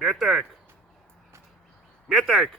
Mietek! Mietek!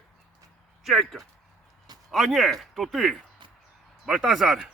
Czekaj! A nie, to ty! Baltazar!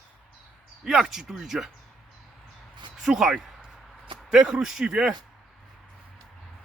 Jak ci tu idzie? Słuchaj, te chruściwie...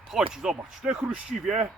Chodź, zobacz, te chruściwie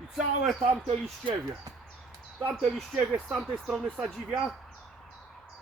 i całe tamte liściewie. Tamte liściewie z tamtej strony sadziwia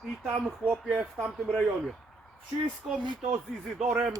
i tam chłopie w tamtym rejonie. Wszystko mi to z Izydorem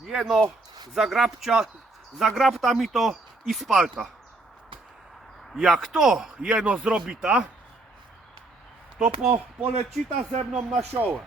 jeno zagrabcia, zagrabta mi to i spalta. Jak to jeno zrobi ta, to po, poleci ta ze mną na siołę.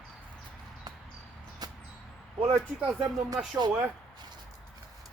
Poleci ta ze mną na siołę,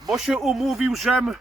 bo się umówił, żem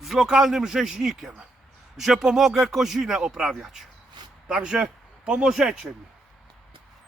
z lokalnym rzeźnikiem, że pomogę kozinę oprawiać. Także pomożecie mi.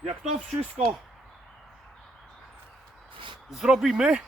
Jak to wszystko zrobimy,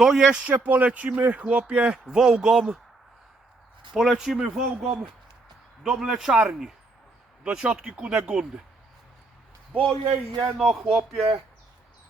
to jeszcze polecimy, chłopie, wołgą. Polecimy wołgą do mleczarni, do ciotki Kunegundy. Bo jej jeno, chłopie,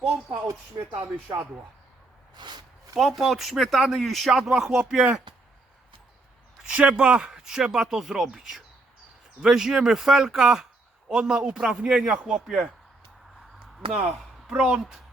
pompa od śmietany siadła. Pompa od śmietany jej siadła, chłopie. Trzeba, trzeba to zrobić. Weźmiemy felka, on ma uprawnienia, chłopie, na prąd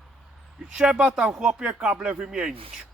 i trzeba tam, chłopie, kable wymienić.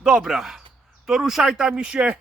Dobra, to ruszaj tam mi się.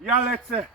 Ja lecę,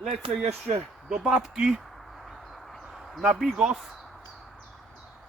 lecę jeszcze do babki na bigos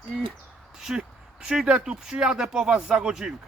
i przy, przyjdę tu, przyjadę po was za godzinkę.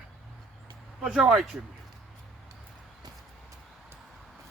To działajcie mi.